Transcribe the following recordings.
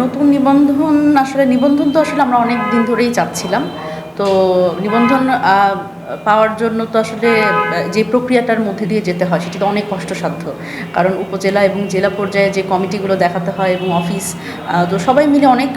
নতুন নিবন্ধন আসলে নিবন্ধন তো আসলে আমরা অনেক দিন ধরেই চাচ্ছিলাম। তো নিবন্ধন পাওয়ার জন্য তো আসলে যে প্রক্রিয়াটার মধ্যে দিয়ে যেতে হয় সেটি তো অনেক কষ্টসাধ্য। কারণ উপজেলা এবং জেলা পর্যায়ে যে কমিটিগুলো দেখাতে হয় এবং অফিস তো সবাই মিলে অনেক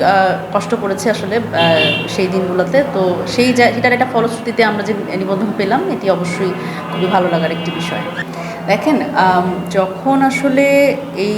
কষ্ট করেছে আসলে সেই দিনগুলোতে। তো সেই সেটার একটা ফলশ্রুতিতে আমরা যে নিবন্ধন পেলাম, এটি অবশ্যই খুবই ভালো লাগার একটি বিষয়। দেখেন যখন আসলে এই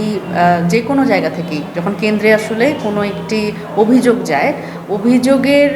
যে কোনো জায়গা থেকেই, যখন কেন্দ্রে আসলে কোনো একটি অভিযোগ যায় অভিযোগের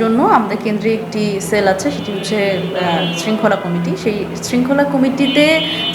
জন্য আমাদের কেন্দ্রে একটি সেল আছে, সেটি হচ্ছে শৃঙ্খলা কমিটি। সেই শৃঙ্খলা কমিটিতে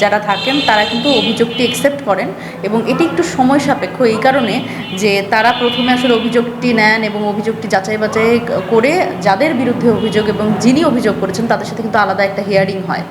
যারা থাকেন, তারা কিন্তু অভিযোগটি একসেপ্ট করেন এবং এটি একটু সময় সাপেক্ষ এই কারণে যে তারা প্রথমে আসলে অভিযোগটি নেন এবং অভিযোগটি যাচাই বাছাই করে যাদের বিরুদ্ধে অভিযোগ এবং যিনি অভিযোগ করেছেন, তাদের সাথে কিন্তু আলাদা একটা হিয়ারিং হয়।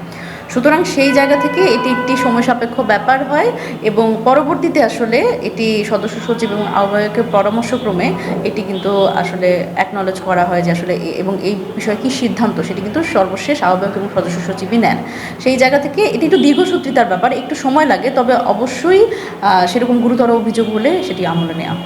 সুতরাং সেই জায়গা থেকে এটি একটি সময় সাপেক্ষ ব্যাপার হয় এবং পরবর্তীতে আসলে এটি সদস্য সচিব এবং আহ্বায়কের পরামর্শক্রমে এটি কিন্তু আসলে অ্যাকনলেজ করা হয় যে আসলে এবং এই বিষয়ে কী সিদ্ধান্ত, সেটি কিন্তু সর্বশেষ আহ্বায়ক এবং সদস্য সচিবই নেন সেই জায়গা থেকে এটি একটু দীর্ঘসূত্রিতার ব্যাপার, একটু সময় লাগে, তবে অবশ্যই সেরকম গুরুতর অভিযোগ হলে সেটি আমলে নেওয়া।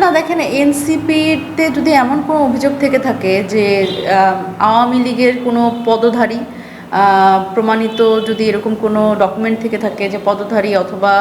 না, দেখেন, এনসিপিতে যদি এমন কোনো অভিযোগ থেকে থাকে যে আওয়ামী লীগের কোনো পদধারী প্রমাণিত যদি এরকম কোনো ডকুমেন্ট থেকে থাকে যে পদধারী অথবা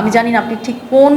আমি জানি না আপনি ঠিক কোন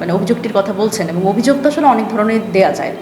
মানে অভিযোগটির কথা বলছেন এবং অভিযোগ তো আসলে অনেক ধরনের দেয়া যায়।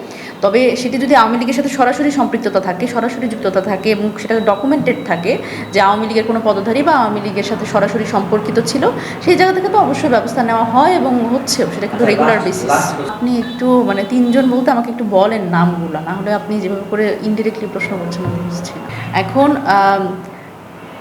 তবে সেটি যদি আওয়ামী লীগের সাথে সরাসরি সম্পৃক্ততা থাকে সরাসরি যুক্ততা থাকে এবং সেটা ডকুমেন্টেড থাকে যে আওয়ামী লীগের কোনো পদধারী বা আওয়ামী লীগের সাথে সরাসরি সম্পর্কিত ছিল সেই জায়গা থেকে তো অবশ্যই ব্যবস্থা নেওয়া হয় এবং হচ্ছেও সেটা কিন্তু রেগুলার বেসিস আপনি একটু মানে তিনজন বলতে আমাকে একটু বলেন নামগুলো না হলে আপনি যেভাবে করে ইনডিরেক্টলি প্রশ্ন করছেন আমি বুঝছি না। এখন,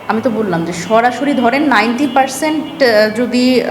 আমি তো বললাম যে সরাসরি ধরেন নাইনটি পার্সেন্ট যদি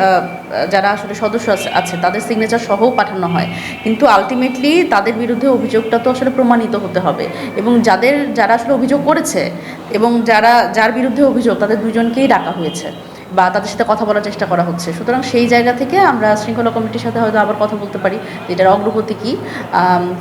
যারা আসলে সদস্য আছে- তাদের সিগনেচার সহ পাঠানো হয়। কিন্তু আলটিমেটলি তাদের বিরুদ্ধে অভিযোগটা তো আসলে প্রমাণিত হতে হবে। এবং যাদের যারা আসলে অভিযোগ করেছে এবং যারা যার বিরুদ্ধে অভিযোগ, তাদের দুজনকেই ডাকা হয়েছে। বা তাদের সাথে কথা বলার চেষ্টা করা হচ্ছে। সুতরাং সেই জায়গা থেকে আমরা শৃঙ্খলা কমিটির সাথে হয়তো আবার কথা বলতে পারি যে এটার অগ্রগতি কী।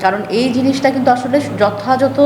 কারণ এই জিনিসটা কিন্তু আসলে যথাযথ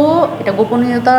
এটা গোপনীয়তা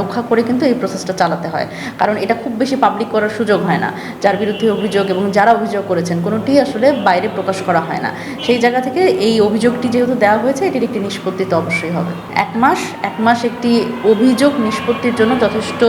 রক্ষা করে কিন্তু এই প্রসেসটা চালাতে হয়। কারণ এটা খুব বেশি পাবলিক করার সুযোগ হয় না। যার বিরুদ্ধে অভিযোগ এবং যারা অভিযোগ করেছেন কোনোটি আসলে বাইরে প্রকাশ করা হয় না। সেই জায়গা থেকে এই অভিযোগটি যেহেতু দেওয়া হয়েছে, এটির একটি নিষ্পত্তি তো অবশ্যই হবে। এক মাস এক মাস একটি অভিযোগ নিষ্পত্তির জন্য যথেষ্ট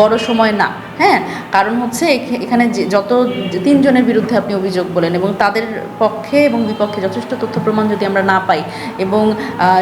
বড় সময় না। হ্যাঁ কারণ হচ্ছে এখ- এখানে যত তিনজনের বিরুদ্ধে আপনি অভিযোগ বলেন এবং তাদের পক্ষে এবং বিপক্ষে যথেষ্ট তথ্য প্রমাণ যদি আমরা না পাই এবং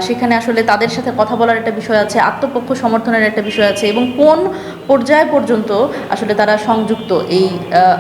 সেখানে আসলে তাদের সাথে কথা বলার একটা বিষয় আছে, আত্মপক্ষ সমর্থনের একটা বিষয় আছে এবং কোন পর্যায় পর্যন্ত আসলে তারা সংযুক্ত এই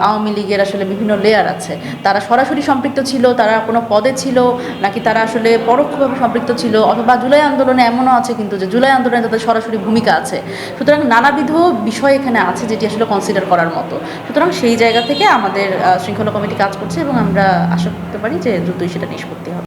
আওয়ামী লীগের আসলে বিভিন্ন লেয়ার আছে। তারা সরাসরি সম্পৃক্ত ছিল, তারা কোনো পদে ছিল, নাকি তারা আসলে পরোক্ষভাবে সম্পৃক্ত ছিল, অথবা জুলাই আন্দোলনে এমনও আছে কিন্তু যে জুলাই আন্দোলনে তাদের সরাসরি ভূমিকা আছে। সুতরাং নানাবিধ বিষয় এখানে আছে যেটি আসলে কনসিডার করার মতো। সুতরাং সেই জায়গা থেকে আমাদের শৃঙ্খলা কমিটি কাজ করছে এবং আমরা আশা করতে পারি যে দ্রুতই সেটা নিষ্পত্তি হবে।